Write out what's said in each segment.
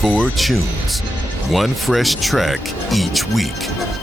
four tunes, one fresh track each week,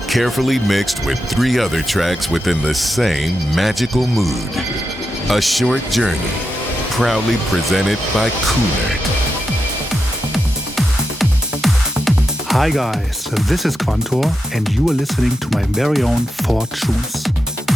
carefully mixed with three other tracks within the same magical mood. A short journey, proudly presented by Kunert. Hi guys, this is Quantor and you are listening to my very own Four Tunes.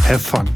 Have fun.